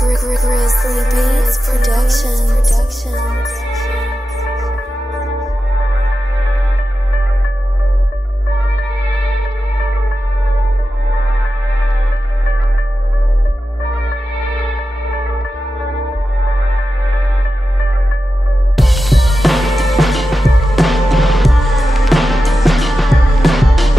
Grizzly Beats Productions.